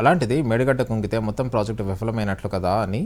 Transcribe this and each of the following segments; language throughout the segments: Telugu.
అలాంటిది మేడిగడ్డ కుంగితే మొత్తం ప్రాజెక్టు విఫలమైనట్లు కదా అని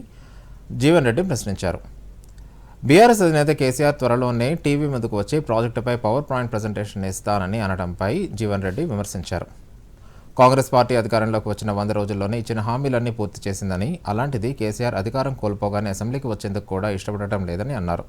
జీవన్ రెడ్డి ప్రశ్నించారు. బీఆర్ఎస్ అధినేత కేసీఆర్ త్వరలోనే టీవీ ముందుకు వచ్చి ప్రాజెక్టుపై పవర్ పాయింట్ ప్రజెంటేషన్ ఇస్తానని అనడంపై జీవన్ రెడ్డి విమర్శించారు. కాంగ్రెస్ పార్టీ అధికారంలోకి వచ్చిన వంద రోజుల్లోనే ఇచ్చిన హామీలన్నీ పూర్తి చేసిందని అలాంటిది కేసీఆర్ అధికారం కోల్పోగానే అసెంబ్లీకి వచ్చేందుకు కూడా ఇష్టపడటం లేదని అన్నారు.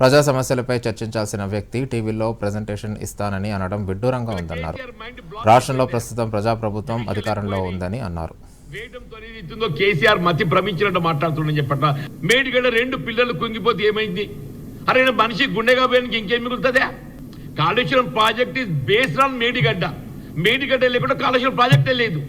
ప్రజా సమస్యలపై చర్చించాల్సిన వ్యక్తి టీవీలో ప్రజెంటేషన్ ఇస్తానని అనడం విడ్డూరంగా ఉందన్నారు. రాష్ట్రంలో ప్రస్తుతం ప్రజాప్రభుత్వం అధికారంలో ఉందని అన్నారు. వేయడంతో కేసీఆర్ మతి భ్రమించినట్టు మాట్లాడుతుండని చెప్పట మేడిగడ్డ రెండు పిల్లలు కుంగిపోతే ఏమైంది? అరే మనిషి గుండెగా పోయానికి ఇంకేం మిగులుతుందా? Kaleshwaram project is based on Medigadda. Medigadda లేకుండా కాళేశ్వరం ప్రాజెక్టే లేదు.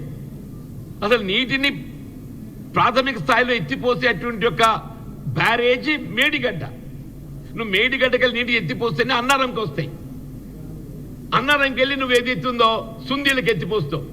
అసలు నీటిని ప్రాథమిక స్థాయిలో ఎత్తిపోసేటువంటి యొక్క బ్యారేజీ మేడిగడ్డ. నువ్వు మేడిగడ్డకెళ్ళి నీటి ఎత్తిపోస్తేనే అన్నారంకి వస్తాయి. అన్నారంకి వెళ్ళి నువ్వు ఏది ఎత్తుందో సుందీలకు ఎత్తిపోస్తావు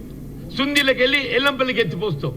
సుందీలకు వెళ్ళి ఎల్లంపల్లికి ఎత్తిపోస్తావు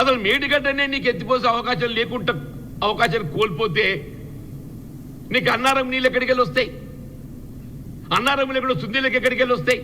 అసలు మేడిగడ్డనే నీకు ఎత్తిపోసే అవకాశం లేకుండా అవకాశాలు కోల్పోతే నీకు అన్నారం నీళ్ళు ఎక్కడికి వెళ్ళి వస్తాయి? అన్నారం లేకుండా సుందీలకు ఎక్కడికి వెళ్ళి వస్తాయి?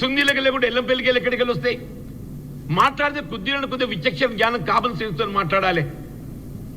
సుందీలకు లేకుండా ఎల్లంపల్లికి వెళ్ళి ఎక్కడికి వెళ్ళి వస్తాయి? మాట్లాడితే కొద్దిగా కొద్దిగా విచక్షణ జ్ఞానం కామన్ సెన్స్ మాట్లాడాలి.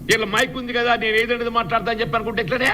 వీళ్ళ మైక్ ఉంది కదా నేను ఏదైనా మాట్లాడతా అని చెప్పి అనుకుంటే ఎట్లనే?